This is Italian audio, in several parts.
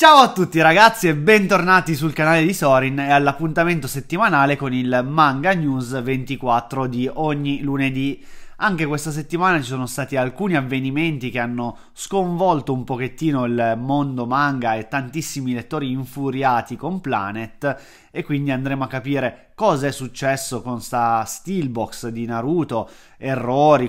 Ciao a tutti ragazzi e bentornati sul canale di Sorin e all'appuntamento settimanale con il Manga News 24 di ogni lunedì. Anche questa settimana ci sono stati alcuni avvenimenti che hanno sconvolto un pochettino il mondo manga e tantissimi lettori infuriati con Planet e quindi andremo a capire cosa è successo con sta steelbox di Naruto, errori,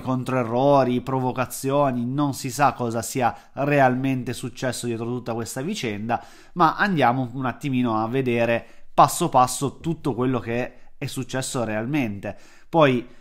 controerrori, provocazioni, non si sa cosa sia realmente successo dietro tutta questa vicenda, ma andiamo un attimino a vedere passo passo tutto quello che è successo realmente. Poi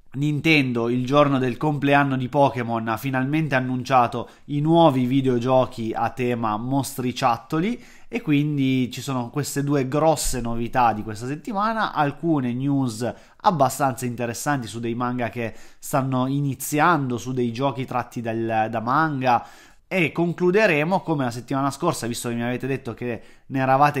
Nintendo, il giorno del compleanno di Pokémon, ha finalmente annunciato i nuovi videogiochi a tema mostriciattoli e quindi ci sono queste due grosse novità di questa settimana, alcune news abbastanza interessanti su dei manga che stanno iniziando, su dei giochi tratti dal, da manga, e concluderemo come la settimana scorsa, visto che mi avete detto che ne eravate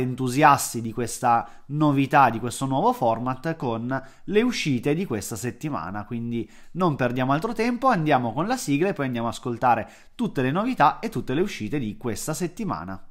entusiasti di questa novità, di questo nuovo format, con le uscite di questa settimana. Quindi non perdiamo altro tempo, andiamo con la sigla e poi andiamo ad ascoltare tutte le novità e tutte le uscite di questa settimana.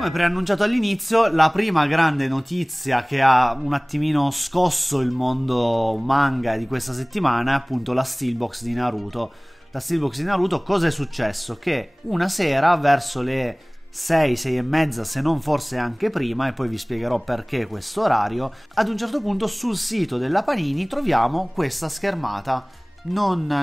Come preannunciato all'inizio, la prima grande notizia che ha un attimino scosso il mondo manga di questa settimana è appunto la Steelbox di Naruto. La Steelbox di Naruto, cosa è successo? Che una sera, verso le 6, 6 e mezza, se non forse anche prima, e poi vi spiegherò perché questo orario, ad un certo punto sul sito della Panini troviamo questa schermata non,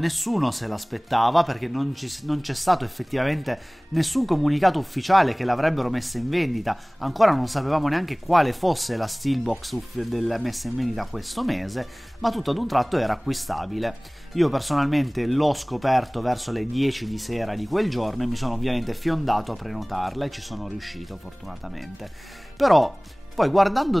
nessuno se l'aspettava perché non, ci, non, c'è stato effettivamente nessun comunicato ufficiale che l'avrebbero messa in vendita. Ancora non sapevamo neanche quale fosse la steelbox uff- del messa in vendita questo mese, ma tutto ad un tratto era acquistabile. Io personalmente l'ho scoperto verso le 10 di sera di quel giorno e mi sono ovviamente fiondato a prenotarla e ci sono riuscito fortunatamente. Però poi guardando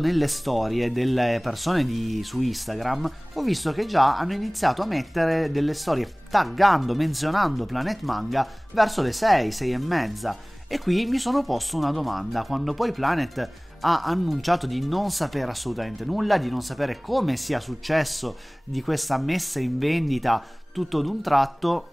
nelle storie delle persone di, su Instagram ho visto che già hanno iniziato a mettere delle storie taggando, menzionando Planet Manga verso le 6, 6 e mezza. E qui mi sono posto una domanda, quando poi Planet ha annunciato di non sapere assolutamente nulla, di non sapere come sia successo di questa messa in vendita tutto d'un tratto,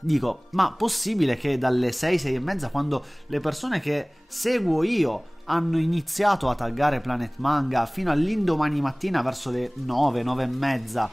dico, ma possibile che dalle 6, 6 e mezza, quando le persone che seguo io hanno iniziato a taggare Planet Manga fino all'indomani mattina verso le 9, 9 e mezza.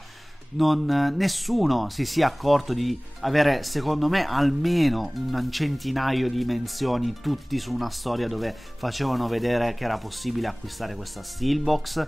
Non, nessuno si sia accorto di avere, secondo me, almeno un centinaio di menzioni, tutti su una storia dove facevano vedere che era possibile acquistare questa Steelbox.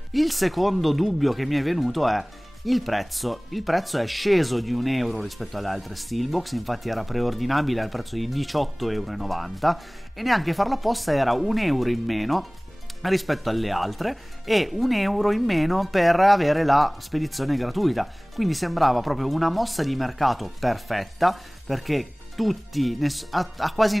Il secondo dubbio che mi è venuto è il prezzo. Il prezzo è sceso di un euro rispetto alle altre Steelbox, infatti era preordinabile al prezzo di 18,90 euro e neanche farlo apposta era un euro in meno rispetto alle altre e un euro in meno per avere la spedizione gratuita. Quindi sembrava proprio una mossa di mercato perfetta perché tutti, a, a quasi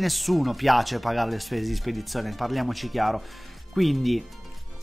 nessuno piace pagare le spese di spedizione, parliamoci chiaro. Quindi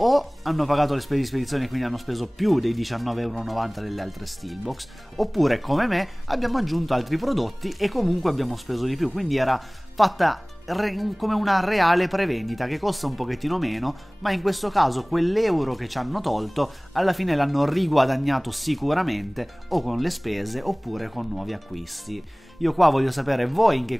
o hanno pagato le spese di spedizione e quindi hanno speso più dei 19,90€ delle altre Steelbox, oppure come me abbiamo aggiunto altri prodotti e comunque abbiamo speso di più, quindi era fatta re- come una reale prevendita che costa un pochettino meno, ma in questo caso quell'euro che ci hanno tolto alla fine l'hanno riguadagnato sicuramente o con le spese oppure con nuovi acquisti. Io qua voglio sapere voi in che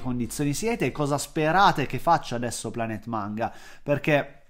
condizioni siete e cosa sperate che faccia adesso Planet Manga, perché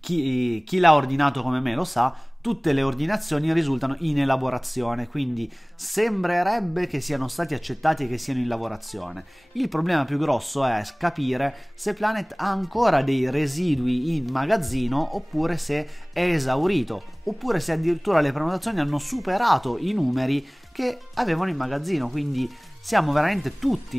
chi, chi l'ha ordinato come me lo sa, tutte le ordinazioni risultano in elaborazione, quindi sembrerebbe che siano stati accettati e che siano in lavorazione. Il problema più grosso è capire se Planet ha ancora dei residui in magazzino oppure se è esaurito, oppure se addirittura le prenotazioni hanno superato i numeri che avevano in magazzino, quindi siamo veramente tutti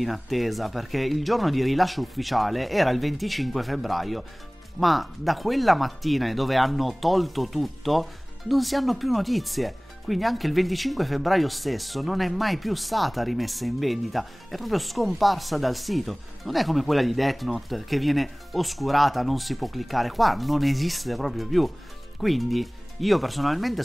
in attesa perché il giorno di rilascio ufficiale era il 25 febbraio ma da quella mattina dove hanno tolto tutto non si hanno più notizie. Quindi anche il 25 febbraio stesso non è mai più stata rimessa in vendita, è proprio scomparsa dal sito. Non è come quella di Death Note che viene oscurata, non si può cliccare, qua non esiste proprio più. Quindi io personalmente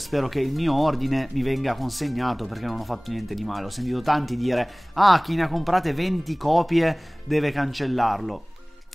spero che il mio ordine mi venga consegnato perché non ho fatto niente di male. Ho sentito tanti dire "Ah, chi ne ha comprate 20 copie deve cancellarlo".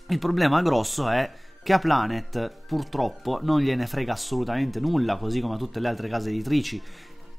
Il problema grosso è che a Planet purtroppo non gliene frega assolutamente nulla, così come a tutte le altre case editrici.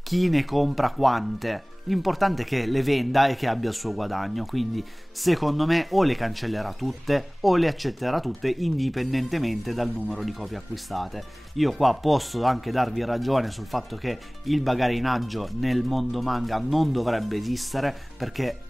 Chi ne compra quante? L'importante è che le venda e che abbia il suo guadagno, quindi secondo me o le cancellerà tutte o le accetterà tutte indipendentemente dal numero di copie acquistate. Io qua posso anche darvi ragione sul fatto che il bagarinaggio nel mondo manga non dovrebbe esistere perché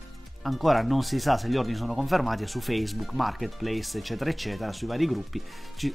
ancora non si sa se gli ordini sono confermati e su Facebook, Marketplace, eccetera, eccetera, sui vari gruppi,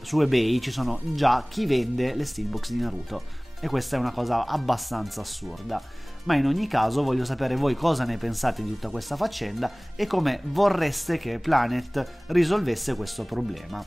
su eBay ci sono già chi vende le steelbox di Naruto e questa è una cosa abbastanza assurda ma in ogni caso voglio sapere voi cosa ne pensate di tutta questa faccenda e come vorreste che Planet risolvesse questo problema.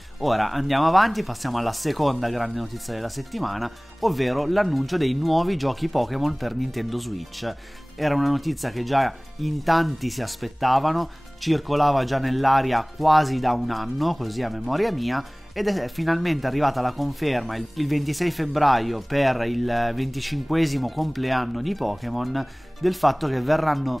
Ora andiamo avanti, passiamo alla seconda grande notizia della settimana, ovvero l'annuncio dei nuovi giochi Pokémon per Nintendo Switch. Era una notizia che già in tanti si aspettavano, circolava già nell'aria quasi da un anno, così a memoria mia, ed è finalmente arrivata la conferma il 26 febbraio per il 25 compleanno di Pokémon del fatto che verranno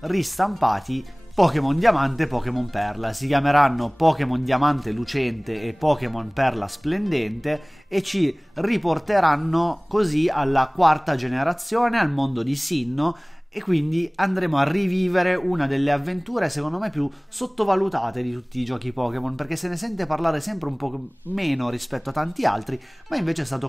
ristampati Pokémon Diamante e Pokémon Perla. Si chiameranno Pokémon Diamante Lucente e Pokémon Perla Splendente e ci riporteranno così alla quarta generazione, al mondo di Sinnoh e quindi andremo a rivivere una delle avventure secondo me più sottovalutate di tutti i giochi Pokémon perché se ne sente parlare sempre un po' meno rispetto a tanti altri ma invece è stato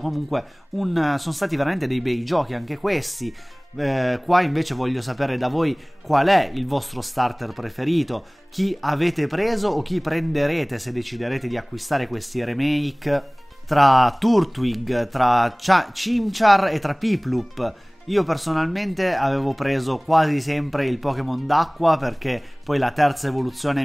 comunque un sono stati veramente dei bei giochi anche questi. Eh, qua invece voglio sapere da voi qual è il vostro starter preferito chi avete preso o chi prenderete se deciderete di acquistare questi remake tra Turtwig, tra Ch- Chimchar e tra Piplup io personalmente avevo preso quasi sempre il Pokémon d'acqua perché poi la terza evoluzione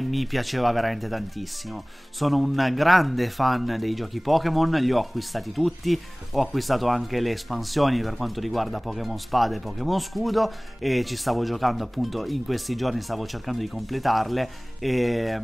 mi piaceva veramente tantissimo. Sono un grande fan dei giochi Pokémon, li ho acquistati tutti, ho acquistato anche le espansioni per quanto riguarda Pokémon Spada e Pokémon Scudo e ci stavo giocando appunto in questi giorni, stavo cercando di completarle e,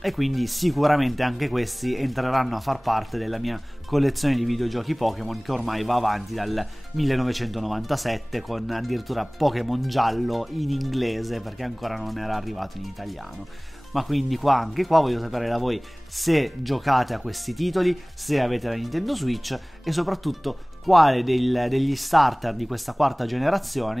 e quindi sicuramente anche questi entreranno a far parte della mia collezione di videogiochi Pokémon che ormai va avanti dal 1997 con addirittura Pokémon giallo in inglese perché ancora non era arrivato in italiano. Ma quindi qua anche qua voglio sapere da voi se giocate a questi titoli, se avete la Nintendo Switch e soprattutto quale del, degli starter di questa quarta generazione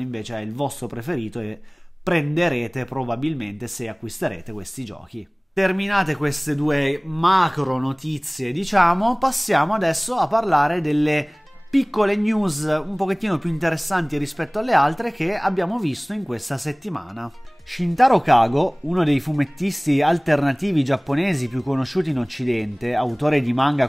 invece è il vostro preferito e prenderete probabilmente se acquisterete questi giochi. Terminate queste due macro notizie, diciamo, passiamo adesso a parlare delle piccole news un pochettino più interessanti rispetto alle altre che abbiamo visto in questa settimana. Shintaro Kago, uno dei fumettisti alternativi giapponesi più conosciuti in occidente, autore di manga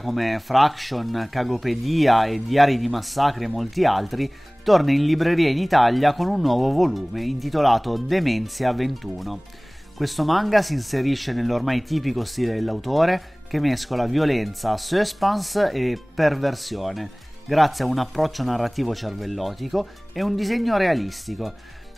come Fraction, Kagopedia e Diari di massacri e molti altri, torna in libreria in Italia con un nuovo volume intitolato Demenzia 21. Questo manga si inserisce nell'ormai tipico stile dell'autore che mescola violenza, suspense e perversione, grazie a un approccio narrativo cervellotico e un disegno realistico.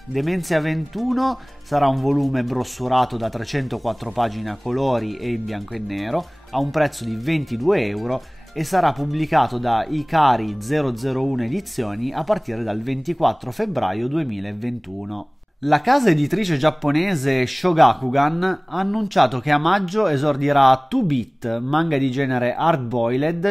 Demenzia 21 sarà un volume brossurato da 304 pagine a colori e in bianco e nero a un prezzo di 22 euro e sarà pubblicato da Ikari 001 Edizioni a partire dal 24 febbraio 2021. La casa editrice giapponese Shogakugan ha annunciato che a maggio esordirà 2-Bit, manga di genere hard-boiled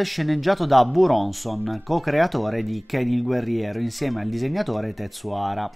sceneggiato da Buronson, co-creatore di Ken il guerriero insieme al disegnatore Tetsuhara.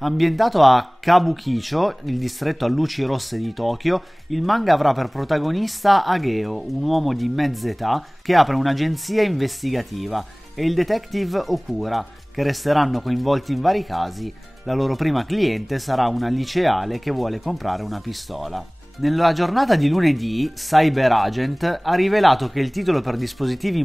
Ambientato a Kabukicho, il distretto a luci rosse di Tokyo, il manga avrà per protagonista Ageo, un uomo di mezza età che apre un'agenzia investigativa, e il detective Okura, che resteranno coinvolti in vari casi. La loro prima cliente sarà una liceale che vuole comprare una pistola. Nella giornata di lunedì, Cyber Agent ha rivelato che il titolo per dispositivi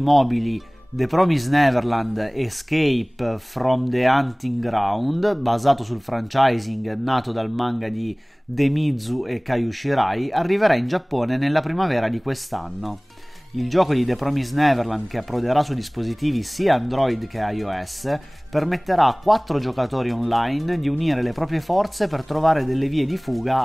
mobili The Promised Neverland Escape from the Hunting Ground, basato sul franchising nato dal manga di Demizu e Kayushirai, arriverà in Giappone nella primavera di quest'anno. Il gioco di The Promised Neverland, che approderà su dispositivi sia Android che iOS, permetterà a quattro giocatori online di unire le proprie forze per trovare delle vie di fuga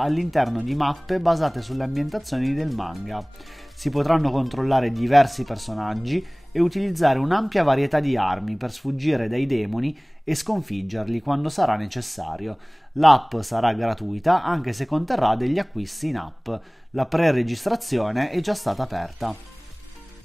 all'interno di mappe basate sulle ambientazioni del manga. Si potranno controllare diversi personaggi e utilizzare un'ampia varietà di armi per sfuggire dai demoni e sconfiggerli quando sarà necessario. L'app sarà gratuita anche se conterrà degli acquisti in app. La pre-registrazione è già stata aperta.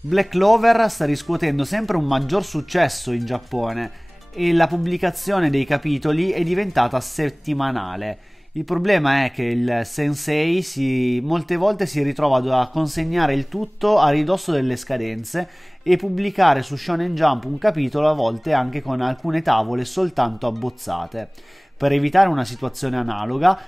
Black Clover sta riscuotendo sempre un maggior successo in Giappone e la pubblicazione dei capitoli è diventata settimanale. Il problema è che il sensei si, molte volte si ritrova a consegnare il tutto a ridosso delle scadenze e pubblicare su Shonen Jump un capitolo a volte anche con alcune tavole soltanto abbozzate. Per evitare una situazione analoga,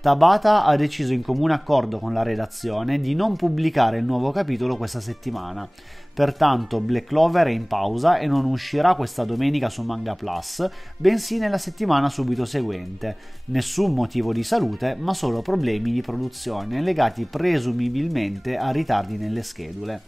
Tabata ha deciso in comune accordo con la redazione di non pubblicare il nuovo capitolo questa settimana. Pertanto Black Clover è in pausa e non uscirà questa domenica su Manga Plus, bensì nella settimana subito seguente. Nessun motivo di salute, ma solo problemi di produzione legati presumibilmente a ritardi nelle schedule.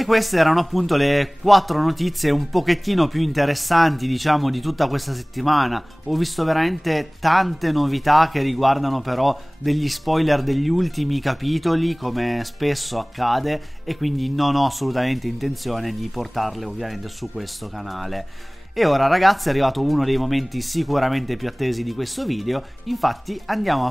E queste erano appunto le quattro notizie un pochettino più interessanti, diciamo, di tutta questa settimana. Ho visto veramente tante novità che riguardano però degli spoiler degli ultimi capitoli, come spesso accade, e quindi non ho assolutamente intenzione di portarle ovviamente su questo canale. E ora ragazzi è arrivato uno dei momenti sicuramente più attesi di questo video, infatti andiamo a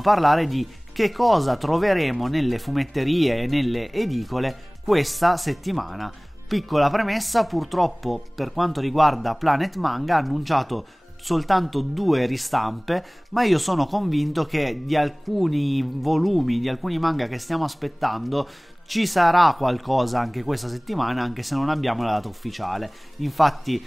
parlare di che cosa troveremo nelle fumetterie e nelle edicole questa settimana. Piccola premessa, purtroppo per quanto riguarda Planet Manga ha annunciato soltanto due ristampe, ma io sono convinto che di alcuni volumi, di alcuni manga che stiamo aspettando, ci sarà qualcosa anche questa settimana, anche se non abbiamo la data ufficiale. Infatti,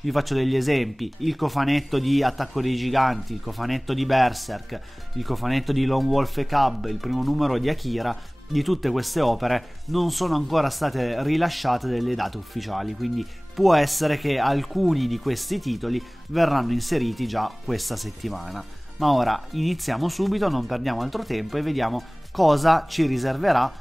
vi faccio degli esempi: il cofanetto di Attacco dei Giganti, il cofanetto di Berserk, il cofanetto di Lone Wolf e Cub, il primo numero di Akira di tutte queste opere non sono ancora state rilasciate delle date ufficiali, quindi può essere che alcuni di questi titoli verranno inseriti già questa settimana. Ma ora iniziamo subito, non perdiamo altro tempo e vediamo cosa ci riserverà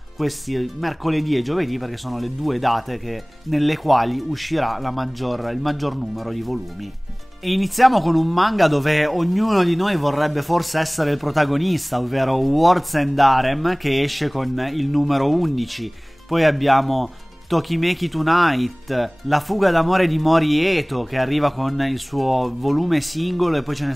questi mercoledì e giovedì perché sono le due date che, nelle quali uscirà maggior, il maggior numero di volumi. E iniziamo con un manga dove ognuno di noi vorrebbe forse essere il protagonista, ovvero Words and Harem, che esce con il numero 11. Poi abbiamo Tokimeki Tonight, La fuga d'amore di Mori Eto, che arriva con il suo volume singolo e poi ce ne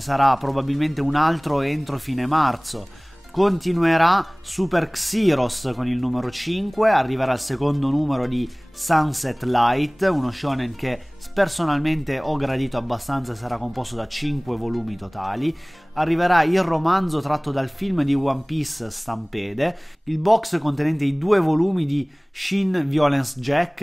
sarà probabilmente un altro entro fine marzo. Continuerà Super Xeros con il numero 5, arriverà il secondo numero di Sunset Light, uno shonen che personalmente ho gradito abbastanza, sarà composto da 5 volumi totali. Arriverà il romanzo tratto dal film di One Piece Stampede, il box contenente i due volumi di Shin Violence Jack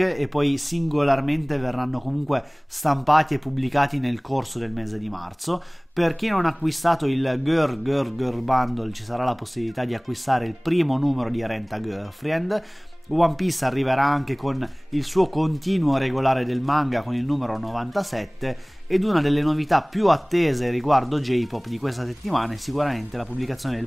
e poi singolarmente verranno comunque stampati e pubblicati nel corso del mese di marzo. Per chi non ha acquistato il Girl Girl Girl Bundle ci sarà la possibilità di acquistare il primo numero di Renta Girlfriend. One Piece arriverà anche con il suo continuo regolare del manga con il numero 97 ed una delle novità più attese riguardo J-Pop di questa settimana è sicuramente la pubblicazione del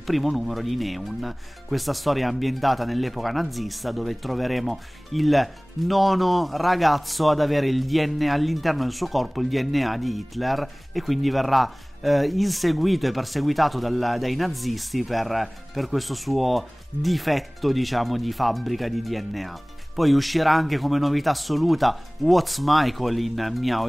primo numero di Neun, questa storia ambientata nell'epoca nazista dove troveremo il nono ragazzo ad avere DNA all'interno del suo corpo il DNA di Hitler e quindi verrà eh, inseguito e perseguitato dal, dai nazisti per, per questo suo difetto, diciamo, di fabbrica di DNA. Poi uscirà anche come novità assoluta What's Michael in Miao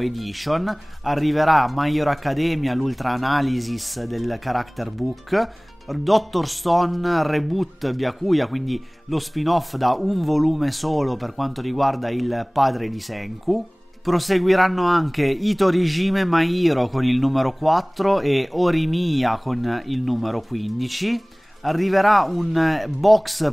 Edition, arriverà My Academia, l'ultra analysis del character book, Doctor Stone Reboot Byakuya, quindi lo spin-off da un volume solo per quanto riguarda il padre di Senku. Proseguiranno anche Ito Regime Mairo con il numero 4 e Orimiya con il numero 15 arriverà un box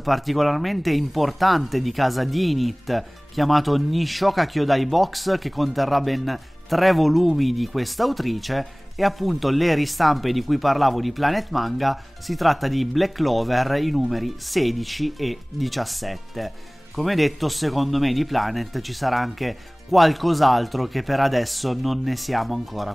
particolarmente importante di casa Dinit chiamato Nishoka Kyodai Box che conterrà ben tre volumi di questa autrice e appunto le ristampe di cui parlavo di Planet Manga si tratta di Black Clover i numeri 16 e 17. Come detto, secondo me di Planet ci sarà anche qualcos'altro che per adesso non ne siamo ancora a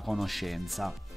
conoscenza.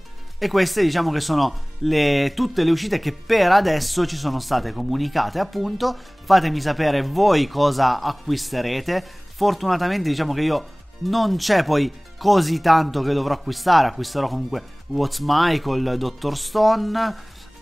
E queste diciamo che sono le, tutte le uscite che per adesso ci sono state comunicate appunto. Fatemi sapere voi cosa acquisterete. Fortunatamente diciamo che io non c'è poi così tanto che dovrò acquistare. Acquisterò comunque What's Michael, Dr. Stone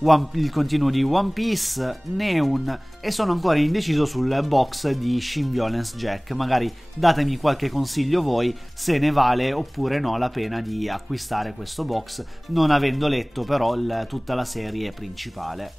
One, il continuo di One Piece, Neun e sono ancora indeciso sul box di Shin Violence Jack. Magari datemi qualche consiglio voi se ne vale oppure no la pena di acquistare questo box, non avendo letto però il, tutta la serie principale.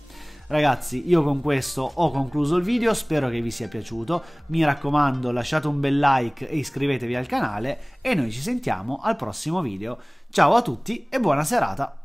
Ragazzi, io con questo ho concluso il video, spero che vi sia piaciuto, mi raccomando lasciate un bel like e iscrivetevi al canale e noi ci sentiamo al prossimo video. Ciao a tutti e buona serata.